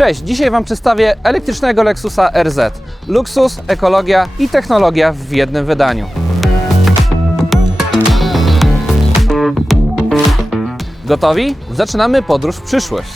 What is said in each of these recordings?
Cześć, dzisiaj Wam przedstawię elektrycznego Lexusa RZ. Luksus, ekologia i technologia w jednym wydaniu. Gotowi? Zaczynamy podróż w przyszłość.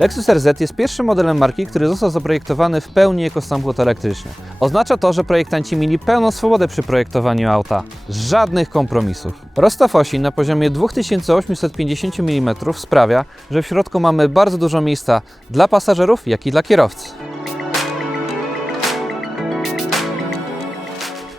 Lexus RZ jest pierwszym modelem marki, który został zaprojektowany w pełni jako samochód elektryczny. Oznacza to, że projektanci mieli pełną swobodę przy projektowaniu auta. Żadnych kompromisów. Rozstaw osi na poziomie 2850 mm sprawia, że w środku mamy bardzo dużo miejsca dla pasażerów, jak i dla kierowcy.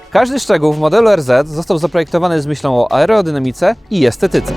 Każdy szczegół w modelu RZ został zaprojektowany z myślą o aerodynamice i estetyce.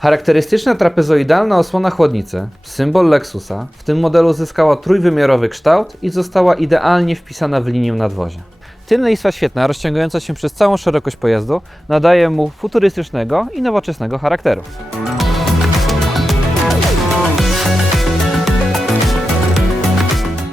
Charakterystyczna trapezoidalna osłona chłodnicy, symbol Lexusa, w tym modelu zyskała trójwymiarowy kształt i została idealnie wpisana w linię nadwozia. Tylna świetna, rozciągająca się przez całą szerokość pojazdu, nadaje mu futurystycznego i nowoczesnego charakteru.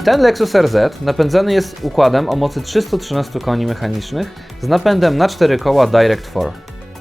Ten Lexus RZ napędzany jest układem o mocy 313 koni mechanicznych z napędem na 4 koła Direct 4.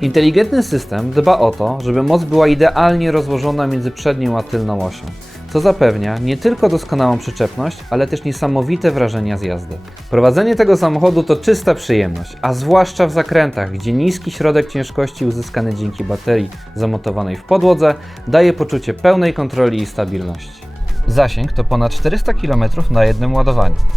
Inteligentny system dba o to, żeby moc była idealnie rozłożona między przednią a tylną osią, co zapewnia nie tylko doskonałą przyczepność, ale też niesamowite wrażenia z jazdy. Prowadzenie tego samochodu to czysta przyjemność, a zwłaszcza w zakrętach, gdzie niski środek ciężkości uzyskany dzięki baterii zamontowanej w podłodze daje poczucie pełnej kontroli i stabilności. Zasięg to ponad 400 km na jednym ładowaniu.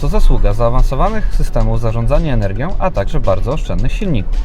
To zasługa zaawansowanych systemów zarządzania energią, a także bardzo oszczędnych silników.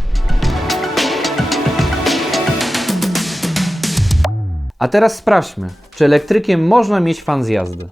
A teraz sprawdźmy, czy elektrykiem można mieć fan z jazdy.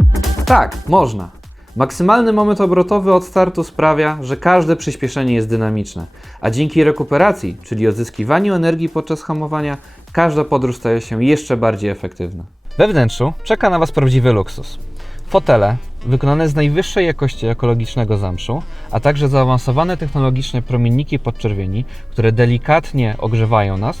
Tak, można. Maksymalny moment obrotowy od startu sprawia, że każde przyspieszenie jest dynamiczne, a dzięki rekuperacji, czyli odzyskiwaniu energii podczas hamowania, każda podróż staje się jeszcze bardziej efektywna. We wnętrzu czeka na Was prawdziwy luksus. Fotele wykonane z najwyższej jakości ekologicznego zamszu, a także zaawansowane technologiczne promienniki podczerwieni, które delikatnie ogrzewają nas,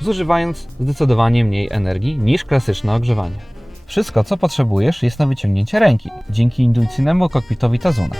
zużywając zdecydowanie mniej energii niż klasyczne ogrzewanie. Wszystko, co potrzebujesz, jest na wyciągnięcie ręki, dzięki intuicyjnemu kokpitowi Tazuna.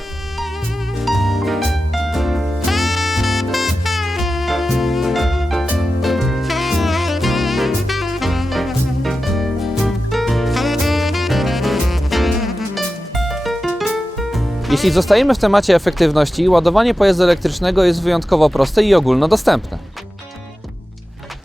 Jeśli zostajemy w temacie efektywności, ładowanie pojazdu elektrycznego jest wyjątkowo proste i ogólnodostępne.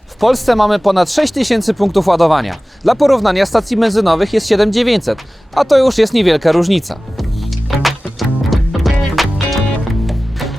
W Polsce mamy ponad 6000 punktów ładowania. Dla porównania stacji benzynowych jest 7900, a to już jest niewielka różnica.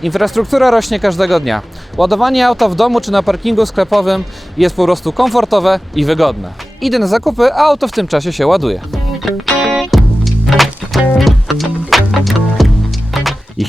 Infrastruktura rośnie każdego dnia. Ładowanie auta w domu czy na parkingu sklepowym jest po prostu komfortowe i wygodne. Idę na zakupy, a auto w tym czasie się ładuje.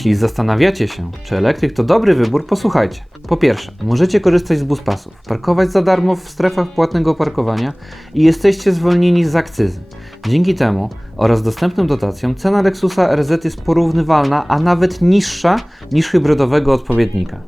Jeśli zastanawiacie się, czy elektryk to dobry wybór, posłuchajcie. Po pierwsze, możecie korzystać z buspasów, parkować za darmo w strefach płatnego parkowania i jesteście zwolnieni z akcyzy. Dzięki temu oraz dostępnym dotacjom cena Lexusa RZ jest porównywalna, a nawet niższa niż hybrydowego odpowiednika.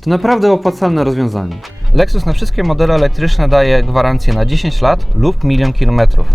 To naprawdę opłacalne rozwiązanie. Lexus na wszystkie modele elektryczne daje gwarancję na 10 lat lub milion kilometrów.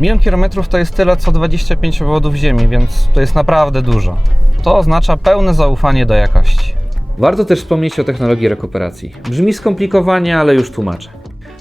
Milion kilometrów to jest tyle co 25 obwodów Ziemi, więc to jest naprawdę dużo. To oznacza pełne zaufanie do jakości. Warto też wspomnieć o technologii rekuperacji. Brzmi skomplikowanie, ale już tłumaczę.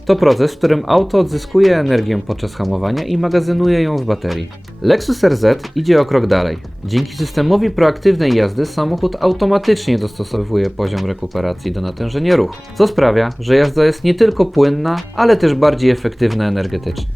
To proces, w którym auto odzyskuje energię podczas hamowania i magazynuje ją w baterii. Lexus RZ idzie o krok dalej. Dzięki systemowi proaktywnej jazdy samochód automatycznie dostosowuje poziom rekuperacji do natężenia ruchu, co sprawia, że jazda jest nie tylko płynna, ale też bardziej efektywna energetycznie.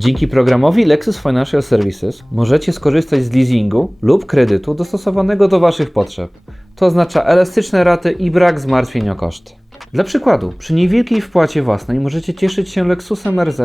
Dzięki programowi Lexus Financial Services możecie skorzystać z leasingu lub kredytu dostosowanego do Waszych potrzeb. To oznacza elastyczne raty i brak zmartwień o koszty. Dla przykładu, przy niewielkiej wpłacie własnej możecie cieszyć się Lexusem RZ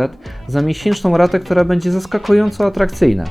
za miesięczną ratę, która będzie zaskakująco atrakcyjna.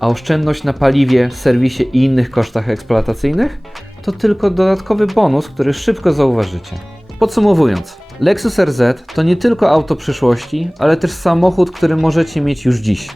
A oszczędność na paliwie, serwisie i innych kosztach eksploatacyjnych? To tylko dodatkowy bonus, który szybko zauważycie. Podsumowując, Lexus RZ to nie tylko auto przyszłości, ale też samochód, który możecie mieć już dziś.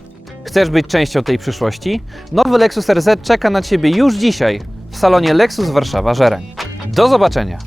Chcesz być częścią tej przyszłości? Nowy Lexus RZ czeka na Ciebie już dzisiaj w salonie Lexus Warszawa Żereń. Do zobaczenia!